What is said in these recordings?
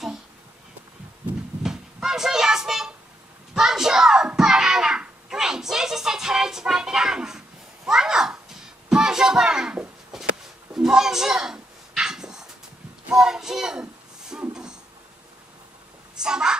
Bonjour, Yasmin. Bonjour, banana. Great. You just said hello to my banana. Wonderful. Bonjour banana. Bonjour apple. Bonjour football. Ça va?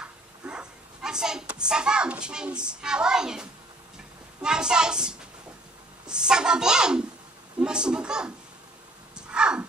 Huh? I said ça va, which means how are you? Now it says ça va bien. Merci beaucoup. Oh,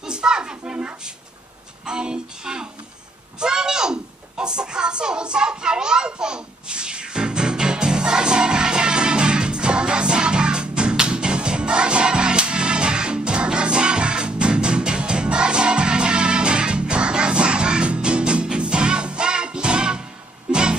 he's fine, thank you very much. Okay.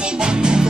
Thank you.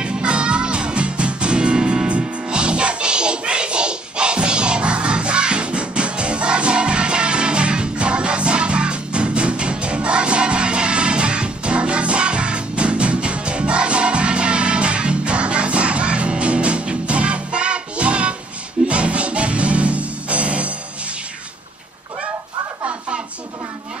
Popatrz, brania.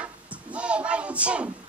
Nie, walił czym?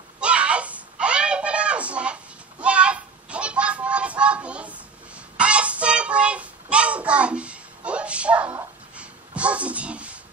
Positive.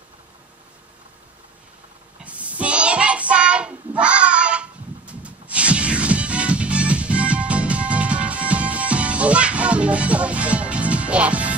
See you next time. Bye. Yes.